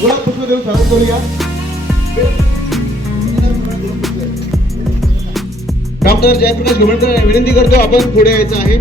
गुलाब पुष्प देऊन स्वागत करूया डॉक्टर जयप्रकाश घुमणकर विनंती करतो आपण पुढे यायचं आहे.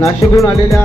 नाशिकहून आलेल्या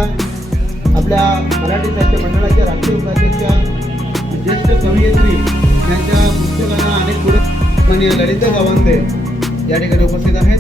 आपल्या मराठी साहित्य मंडळाच्या राष्ट्रीय उपाध्यक्षा ज्येष्ठ कवयित्री यांच्या पुस्तकांना अनेक पुरस्कार ललिता गावांदे या ठिकाणी उपस्थित आहेत.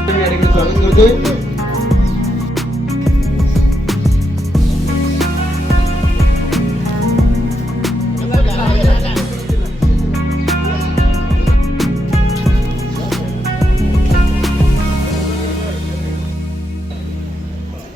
मी या ठिकाणी स्वागत करतोय.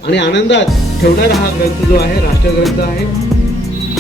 आणि आनंदात ठेवणारा हा ग्रंथ जो आहे राष्ट्रग्रंथ आहे.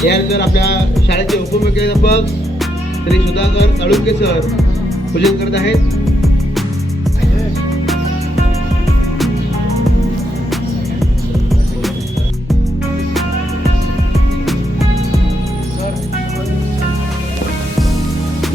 यानंतर आपल्या शाळेचे उपमुख्याध्यापक श्री सुधाकर तालुके सर पूजन करत आहेत.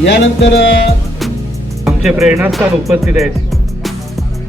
यानंतर आमचे प्रेरणास्थान उपस्थित आहेत.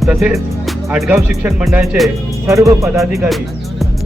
तसेच आटगाव शिक्षण मंडळाचे सर्व पदाधिकारी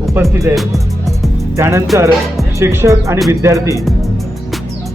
उपस्थित आहेत. त्यानंतर शिक्षक आणि विद्यार्थी.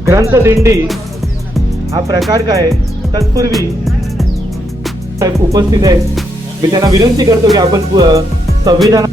ग्रंथदिंडी हा प्रकार काय? तत्पूर्वी साहेब उपस्थित आहेत. मी त्यांना विनंती करतो की आपण संविधान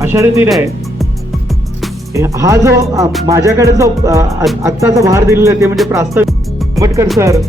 अशा रीतीने हा जो माझ्याकडे जो आत्ताचा भार दिलेला आहे ते म्हणजे प्रास्ताविक. आंबटकर सर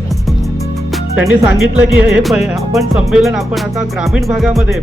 त्यांनी सांगितलं की हे प- आपण संमेलन आपण आता ग्रामीण भागामध्ये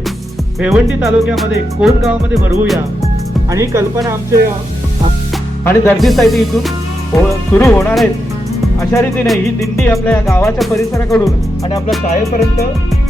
भेवंडी तालुक्यामध्ये कोण गावामध्ये भरवूया. आणि ही कल्पना आमचे आणि आणि आहे ती इथून. हो, सुरू होणार आहेत. अशा रीतीने ही दिंडी आपल्या गावाच्या परिसराकडून आणि आपल्या शाळेपर्यंत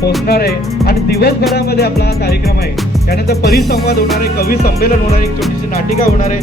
पोहोचणार आहे. आणि दिवसभरामध्ये आपला हा कार्यक्रम आहे. त्यानंतर परिसंवाद होणार आहे कवी संमेलन होणार आहे एक छोटीशी नाटिका होणार आहे.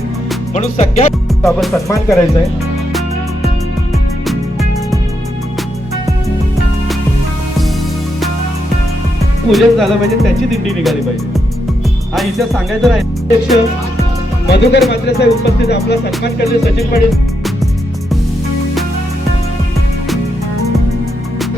म्हणून सगळ्या आपण सन्मान करायचा आहे. पूजन झालं पाहिजे त्याची दिंडी निघाली पाहिजे. हा इथे सांगायचं नाही. अध्यक्ष मधुकर मात्रे साहेब उपस्थित आपला सन्मान करते सचिन पाटील.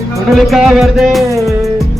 मनोलिका वर्धे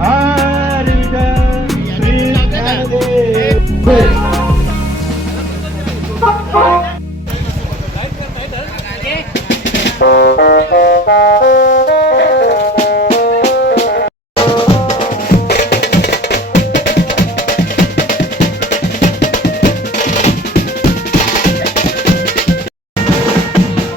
हरी विठ्ठल,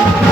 you.